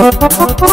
Ha ha ha ha!